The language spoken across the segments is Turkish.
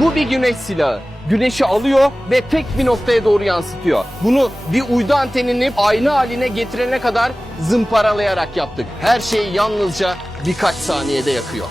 Bu bir güneş silahı. Güneşi alıyor ve tek bir noktaya doğru yansıtıyor. Bunu bir uydu antenini ayna haline getirene kadar zımparalayarak yaptık. Her şeyi yalnızca birkaç saniyede yakıyor.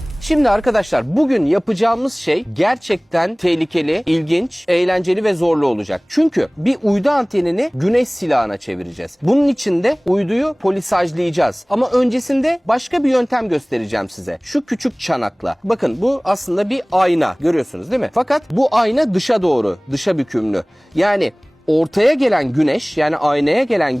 Şimdi arkadaşlar bugün yapacağımız şey gerçekten tehlikeli, ilginç, eğlenceli ve zorlu olacak. Çünkü bir uydu antenini güneş silahına çevireceğiz. Bunun için de uyduyu polisajlayacağız. Ama öncesinde başka bir yöntem göstereceğim size. Şu küçük çanakla. Bakın bu aslında bir ayna. Görüyorsunuz değil mi? Fakat bu ayna dışa doğru, dışa bükümlü. Yani ortaya gelen güneş yani aynaya gelen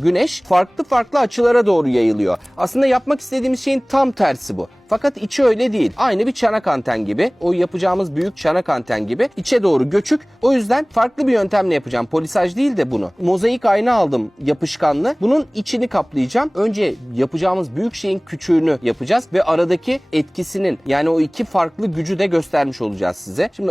güneş farklı farklı açılara doğru yayılıyor. Aslında yapmak istediğimiz şeyin tam tersi bu. Fakat içi öyle değil. Aynı bir çanak anten gibi. O yapacağımız büyük çanak anten gibi. içe doğru göçük. O yüzden farklı bir yöntemle yapacağım. Polisaj değil de bunu. Mozaik ayna aldım yapışkanlı. Bunun içini kaplayacağım. Önce yapacağımız büyük şeyin küçüğünü yapacağız ve aradaki etkisinin yani o iki farklı gücü de göstermiş olacağız size. Şimdi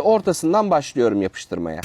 ortasından başlıyorum yapıştırmaya.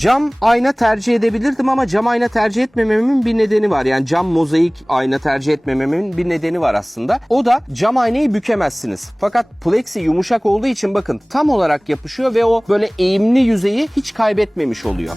Cam ayna tercih edebilirdim ama cam ayna tercih etmememin bir nedeni var. Yani cam mozaik ayna tercih etmememin bir nedeni var aslında. O da cam aynayı bükemezsiniz. Fakat plexi yumuşak olduğu için bakın tam olarak yapışıyor ve o böyle eğimli yüzeyi hiç kaybetmemiş oluyor.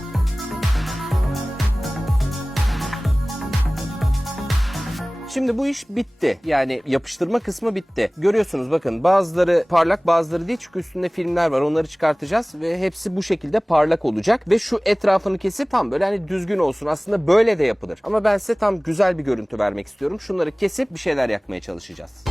Şimdi bu iş bitti. Yani yapıştırma kısmı bitti. Görüyorsunuz bakın bazıları parlak bazıları değil çünkü üstünde filmler var. Onları çıkartacağız ve hepsi bu şekilde parlak olacak. Ve şu etrafını kesip tam böyle hani düzgün olsun. Aslında böyle de yapılır. Ama ben size tam güzel bir görüntü vermek istiyorum. Şunları kesip bir şeyler yakmaya çalışacağız.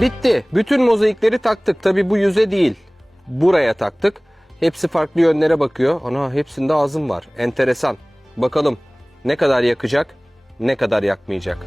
Bitti. Bütün mozaikleri taktık. Tabi bu yüze değil. Buraya taktık. Hepsi farklı yönlere bakıyor. Ana hepsinde ağzım var. Enteresan. Bakalım ne kadar yakacak, ne kadar yakmayacak.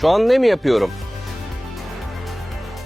Şu an ne mi yapıyorum?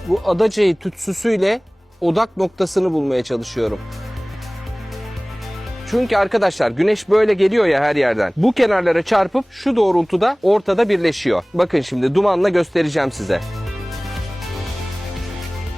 Bu adacayı tütsüsüyle odak noktasını bulmaya çalışıyorum. Çünkü arkadaşlar güneş böyle geliyor ya her yerden. Bu kenarlara çarpıp şu doğrultuda ortada birleşiyor. Bakın şimdi dumanla göstereceğim size.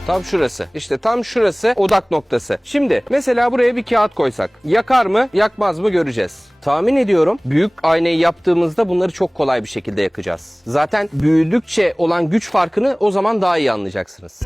Tam şurası. İşte tam şurası odak noktası. Şimdi mesela buraya bir kağıt koysak. Yakar mı yakmaz mı göreceğiz. Tahmin ediyorum büyük aynayı yaptığımızda bunları çok kolay bir şekilde yakacağız. Zaten büyüdükçe olan güç farkını o zaman daha iyi anlayacaksınız.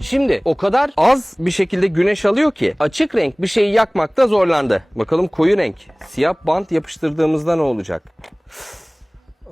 Şimdi o kadar az bir şekilde güneş alıyor ki açık renk bir şeyi yakmakta zorlandı. Bakalım koyu renk. Siyah bant yapıştırdığımızda ne olacak?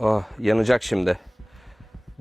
Ah yanacak şimdi.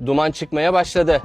Duman çıkmaya başladı.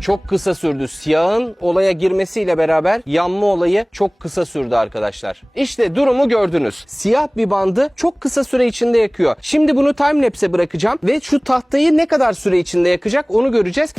Çok kısa sürdü. Siyahın olaya girmesiyle beraber yanma olayı çok kısa sürdü arkadaşlar. İşte durumu gördünüz. Siyah bir bandı çok kısa süre içinde yakıyor. Şimdi bunu time lapse'e bırakacağım ve şu tahtayı ne kadar süre içinde yakacak onu göreceğiz.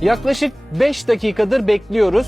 Yaklaşık 5 dakikadır bekliyoruz.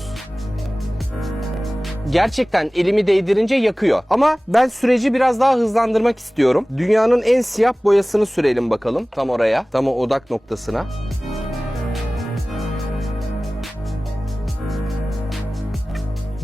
Gerçekten elimi değdirince yakıyor. Ama ben süreci biraz daha hızlandırmak istiyorum. Dünyanın en siyah boyasını sürelim bakalım. Tam oraya, tam o odak noktasına.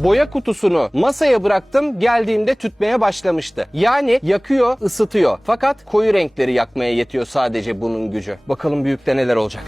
boya kutusunu masaya bıraktım geldiğimde tütmeye başlamıştı. Yani yakıyor, ısıtıyor. Fakat koyu renkleri yakmaya yetiyor sadece bunun gücü. Bakalım büyükte neler olacak.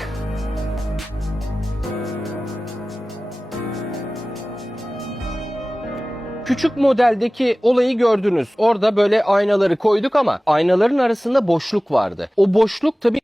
Küçük modeldeki olayı gördünüz. Orada böyle aynaları koyduk ama aynaların arasında boşluk vardı. O boşluk tabii